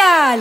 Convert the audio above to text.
mondiale.